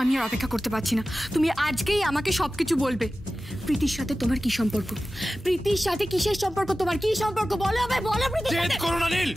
আমি আর অপেক্ষা করতে পারছি না। তুমি আজকেই আমাকে সবকিছু বলবে। প্রীতির সাথে তোমার কি সম্পর্ক? প্রীতির সাথে কিসের সম্পর্ক? তোমার কি সম্পর্ক? বলো আমায় বলো প্রীতির সাথে। করো না নীল।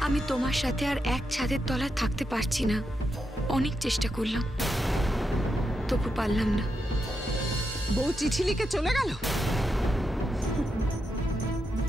আমি তোমার সাথে আর এক ছাদের তলায় থাকতে পারছি না। অনেক চেষ্টা করলাম। তবু পারলাম না। বউ চিঠি লিখে চলে গেল?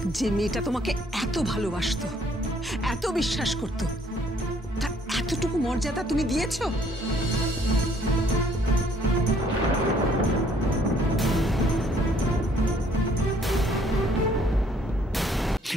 যে মেয়েটা তোমাকে এত ভালোবাসতো এত বিশ্বাস করত তার এতটুকু মর্যাদা তুমি দিয়েছ?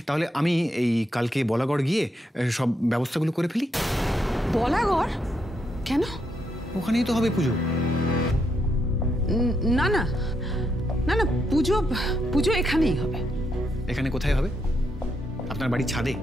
তাহলে আমি এই কালকে বলাগড় গিয়ে সব ব্যবস্থাগুলো করে ফেলি? বলাগড়? কেন? ওখানেই তো হবে পুজো। না না। না না পুজো পুজো এখানেই হবে। এখানে কোথায় হবে? আপনার বাড়ির ছাদে?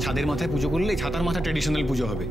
ছাদের মাথায় পুজো করলে ছাতার মাথা ট্রেডিশনাল পুজো হবে।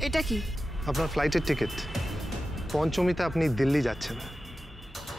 এটা কি? আপনার ফ্লাইটের টিকিট পঞ্চমীতে আপনি দিল্লি যাচ্ছেন।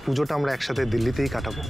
পুজোটা আমরা একসাথে দিল্লিতেই কাটাবো।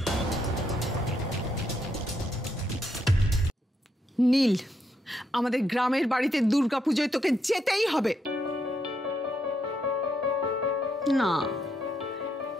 নীল আমাদের গ্রামের বাড়িতে দুর্গা পুজোয় তোকে যেতেই হবে। না।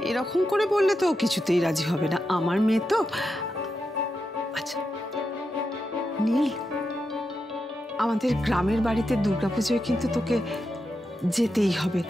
এরকম করে বললে তো কিছুতেই রাজি হবে না। আমার মেয়ে তো। আচ্ছা নীল, আমাদের গ্রামের বাড়িতে দুর্গাপুজোয় কিন্তু তোকে যেতেই হবে।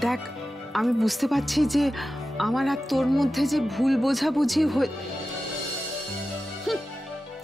দেখ, আমি বুঝতে পারছি যে আমার আর তোর মধ্যে যে ভুল বোঝাবুঝি হয়ে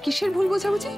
কিসের ভুল বোঝাবুঝি?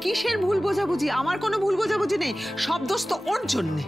কিসের ভুল বোঝাবুঝি? আমার কোনো ভুল বোঝাবুঝি নেই। সব দোষ তো ওর জন্যে।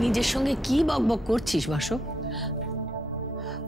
নিজের সঙ্গে কি বকবক করছিস বাসো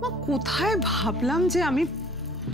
মা কোথায় ভাবলাম যে আমি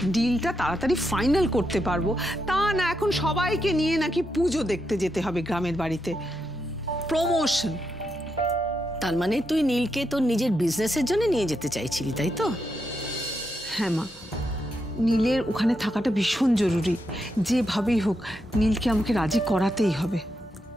ডিলটা তাড়াতাড়ি ফাইনাল করতে পারব? তা না এখন সবাইকে নিয়ে নাকি পুজো দেখতে যেতে হবে গ্রামের বাড়িতে। প্রমোশন তার মানে তুই নীলকে তোর নিজের বিজনেসের জন্য নিয়ে যেতে চাইছিলি তাই তো? হ্যাঁ মা নীলের ওখানে থাকাটা ভীষণ জরুরি। যেভাবেই হোক নীলকে আমাকে রাজি করাতেই হবে।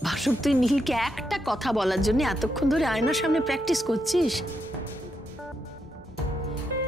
বাসব তুই নীলকে একটা কথা বলার জন্য এতক্ষণ ধরে আয়নার সামনে প্র্যাকটিস করছিস?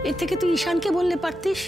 এর থেকে তুই ঈশানকে বললে পারতিস?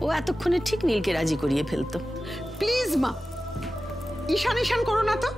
ও এতক্ষণে ঠিক নীলকে রাজি করিয়ে ফেলতো। প্লিজ, মা। ঈশান ঈশান করো না তো।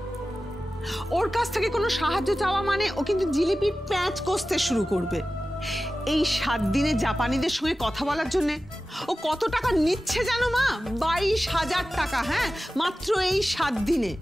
ওর কাছ থেকে কোনো সাহায্য চাওয়া মানে ও কিন্তু জিলিপির প্যাঁচ কষতে শুরু করবে। এই সাত দিনে জাপানিদের সঙ্গে কথা বলার জন্য ও কত টাকা নিচ্ছে জানো, মা? বাইশ হাজার টাকা হ্যাঁ? মাত্র এই সাত দিনে।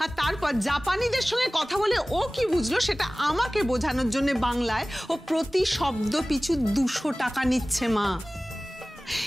আর তারপর জাপানিদের সঙ্গে কথা বলে ও কি বুঝলো সেটা আমাকে বোঝানোর জন্য বাংলায় ও প্রতি শব্দ পিছু দুশো টাকা নিচ্ছে, মা।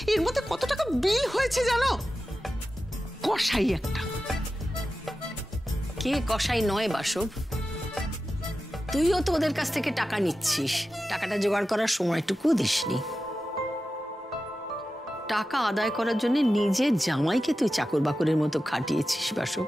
এর মধ্যে কত টাকা বিল হয়েছে জানো? কষাই একটা। কে কষাই নয় বাসব? তুইও তো ওদের কাছ থেকে টাকা নিচ্ছিস। টাকাটা জোগাড় করার সময়টুকু দিসনি। টাকা আদায় করার জন্য নিজের জামাইকে তুই চাকর বাকরের মতো খাটিয়েছিস বাসব।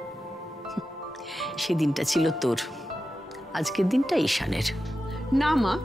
সেদিনটা ছিল তোর। আজকের দিনটা ঈশানের। না মা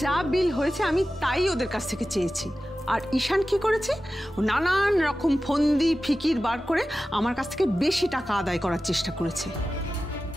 যা বিল হয়েছে আমি তাই ওদের কাছ থেকে চেয়েছি। আর ঈশান কি করেছে? নানান রকম ফন্দি ফিকির বার করে আমার কাছ থেকে বেশি টাকা আদায় করার চেষ্টা করেছে।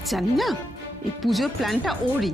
জানি না এই পুজোর প্ল্যানটা ওরই।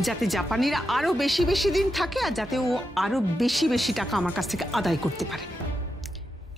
যাতে জাপানিরা আরও বেশি বেশি দিন থাকে আর যাতে ও আরও বেশি বেশি টাকা আমার কাছ থেকে আদায় করতে পারে।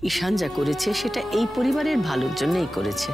ঈশান যা করেছে সেটা এই পরিবারের ভালোর জন্যই করেছে।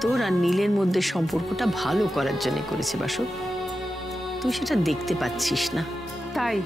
তোর আর নীলের মধ্যে সম্পর্কটা ভালো করার জন্য করেছে বাসু। তুই সেটা দেখতে পাচ্ছিস না। তাই?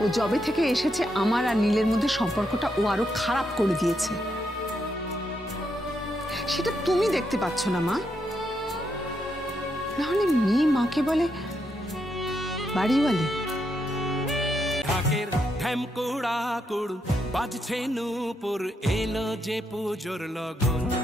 ও জবে থেকে এসেছে আমার আর নীলের মধ্যে সম্পর্কটা ও আরও খারাপ করে দিয়েছে। সেটা তুমি দেখতে পাচ্ছ না মা। নাহলে মেয়ে মাকে বলে বাড়িওয়ালি। ঢাকের কুড় বাজছে নূপুর এলো যে পুজোর লগন।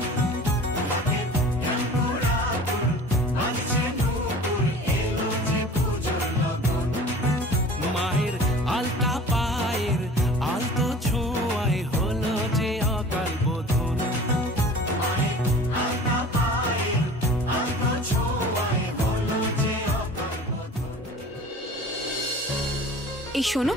এই শোনো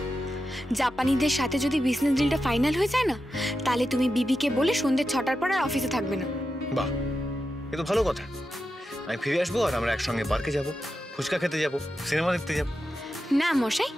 জাপানিদের সাথে যদি বিজনেস ডিলটা ফাইনাল হয়ে যায় না তাহলে তুমি বিবিকে বলে সন্ধ্যে ছটার পর আর অফিসে থাকবে না। বাহ এ তো ভালো কথা। আমি ফিরে আসব আর আমরা একসঙ্গে পার্কে যাব ফুচকা খেতে যাব সিনেমা দেখতে যাব। না মশাই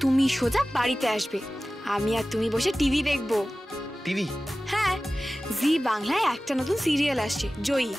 তুমি সোজা বাড়িতে আসবে। আমি আর তুমি বসে টিভি দেখব। টিভি হ্যাঁ জি বাংলায় একটা নতুন সিরিয়াল আসছে জয়ী।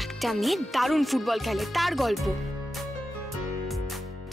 একটা মেয়ে দারুণ ফুটবল খেলে তার গল্প।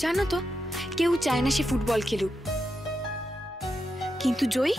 জানো তো কেউ চায় না সে ফুটবল খেলুক। কিন্তু জয়ী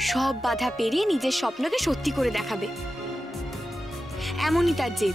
সব বাধা পেরিয়ে নিজের স্বপ্নকে সত্যি করে দেখাবে। এমনই তার জেদ।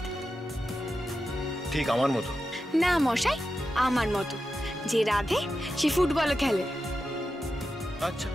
ঠিক আমার মতো। না মশাই আমার মতো। যে রাধে সে ফুটবলও খেলে। আচ্ছা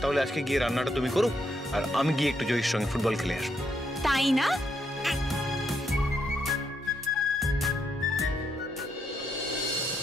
তাহলে আজকে গিয়ে রান্নাটা তুমি করো আর আমি গিয়ে একটু জয়ীর সঙ্গে ফুটবল খেলে আসব। তাই না?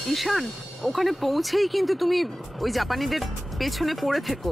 ঈশান ওখানে পৌঁছেই কিন্তু তুমি ওই জাপানিদের পেছনে পড়ে থেকো।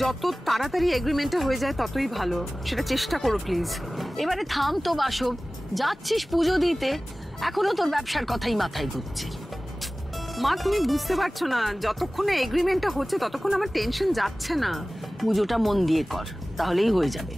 যত তাড়াতাড়ি এগ্রিমেন্টটা হয়ে যায় ততই ভালো। সেটা চেষ্টা করো প্লিজ এবারে থাম তো বাসব। যাচ্ছিস পুজো দিতে এখনও তোর ব্যবসার কথাই মাথায় ঘুরছে। মা তুমি বুঝতে পারছ না যতক্ষণে এগ্রিমেন্টটা হচ্ছে ততক্ষণ আমার টেনশন যাচ্ছে না। পুজোটা মন দিয়ে কর তাহলেই হয়ে যাবে।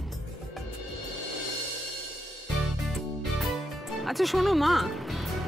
আচ্ছা শোনো মা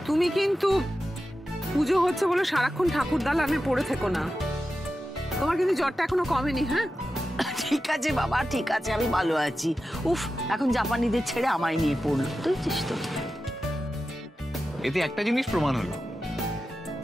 তুমি কিন্তু পুজো হচ্ছে বলে সারাক্ষণ ঠাকুর দালানে পড়ে থেকো না। তোমার কিন্তু জ্বরটা এখনও কমেনি হ্যাঁ? ঠিক আছে বাবা ঠিক আছে আমি ভালো আছি। উফ এখন জাপানিদের ছেড়ে আমায় নিয়ে পড়ল। বুঝছিস তো। এতে একটা জিনিস প্রমাণ হলো।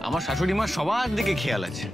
আমার শাশুড়ি মা সবার দিকে খেয়াল আছে।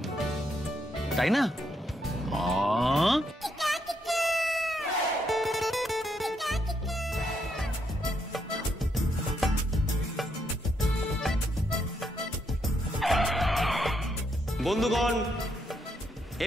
তাই না? আ? বন্ধুগণ,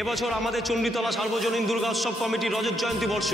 এবছর আমাদের চণ্ডীতলা সার্বজনীন দুর্গা উৎসব কমিটির রজত জয়ন্তী বর্ষ।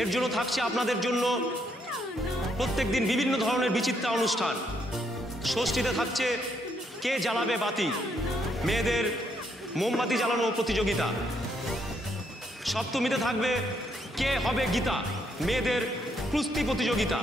এর জন্য থাকছে আপনাদের জন্য প্রত্যেকদিন বিভিন্ন ধরনের বিচিত্রা অনুষ্ঠান। ষষ্ঠীতে থাকছে কে জ্বালাবে বাতি? মেয়েদের মোমবাতি জ্বালানো প্রতিযোগিতা। সপ্তমীতে থাকবে কে হবে গীতা? মেয়েদের কুস্তি প্রতিযোগিতা।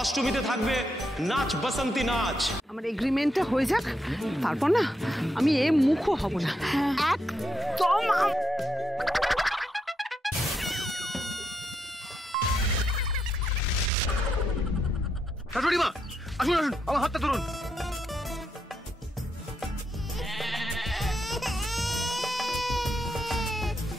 অষ্টমীতে থাকবে নাচ বসন্তী নাচ। আমার এগ্রিমেন্টটা হয়ে যাক তারপর না আমি এ মুখও হব না। একদম শাশুড়ি মা আসুন আসুন আমার হাতটা ধরুন।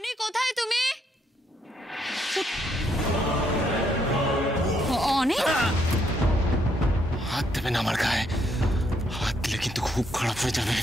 অনেক কোথায় তুমি? হাত দেবেন আমার গায়ে। হাত দিলে কিন্তু খুব খারাপ হয়ে যাবে।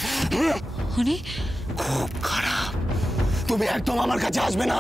খুব খারাপ। তুমি একদম আমার কাছে আসবে না।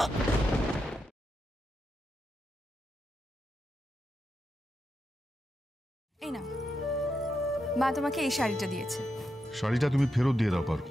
এই নাও। মা তোমাকে এই শাড়িটা দিয়েছে। শাড়িটা তুমি ফেরত দিয়ে দাও পারো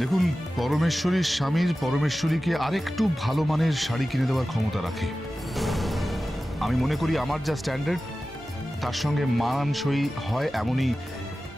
দেখুন পরমেশ্বরীর স্বামীর পরমেশ্বরীকে আরেকটু ভালো মানের শাড়ি কিনে দেওয়ার ক্ষমতা রাখে। আমি মনে করি আমার যা স্ট্যান্ডার্ড, তার সঙ্গে মানানসই হয়, এমনই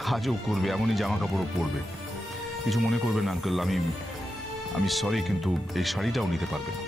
কাজও করবে, এমনই জামা কাপড়ও পরবে। কিছু মনে করবে না আঙ্কেল আমি আমি সরি কিন্তু এই শাড়িটাও নিতে পারবে না।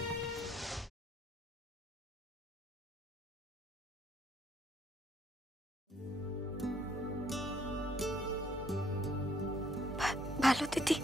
ভালো, দিদি।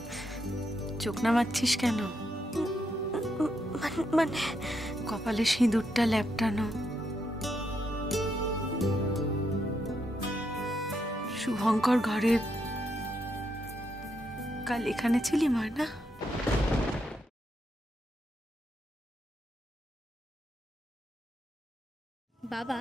চোখ নামাচ্ছিস কেন? মানে কপালে সিঁদুরটা ল্যাপটানো। শুভঙ্কর ঘরে কাল এখানে ছিলি ময়না? বাবা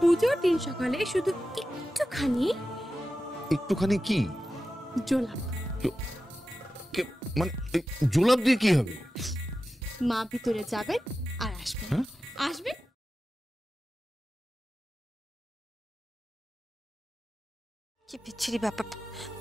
পুজোর দিন সকালে শুধু একটুখানি একটুখানি কি? জোলাপ কে- মানে জোলাপ দিয়ে কি হবে? মা ভিতরে যাবেন আর আসবেন হ্যাঁ? আসবেন কি বিচ্ছিরি ব্যাপার।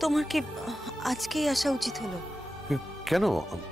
তোমার কি আজকেই আসা উচিত হলো? কেন?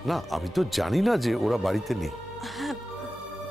না আমি তো জানি না যে ওরা বাড়িতে নেই। হ্যাঁ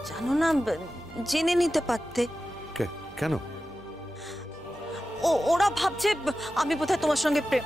জানো না জেনে নিতে পারতে। কেন? ও ওরা ভাবছে আমি বোধহয় তোমার সঙ্গে প্রেম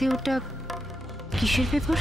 হাতে ওটা কিসের পেপার?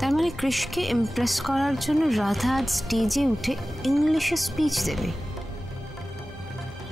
তার মানে কৃষকে ইমপ্রেস করার জন্য রাধা আজ স্টেজে উঠে ইংলিশে স্পিচ দেবে।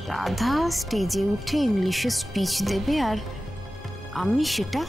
রাধা স্টেজে উঠে ইংলিশে স্পিচ দেবে আর আমি সেটা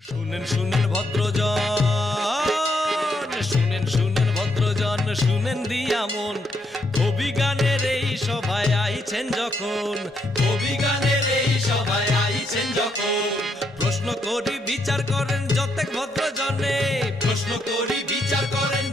শুনেন শুনেন ভদ্রজন, শুনেন শুনেন ভদ্রজন, শুনেন কবি গানের এই সভায় আইছেন যখন, কবি গানের এই সভায় আইছেন যখন। প্রশ্ন করি, বিচার করেন যতেক ভদ্রজনে, প্রশ্ন করি, বিচার করেন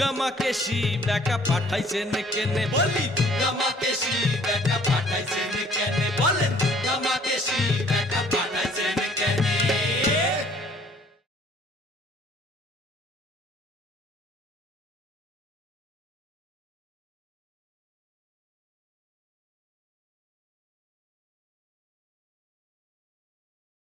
দুর্গা মাকে শিব একা পাঠাইছেন কেনে বলি? দুর্গা মাকে শিব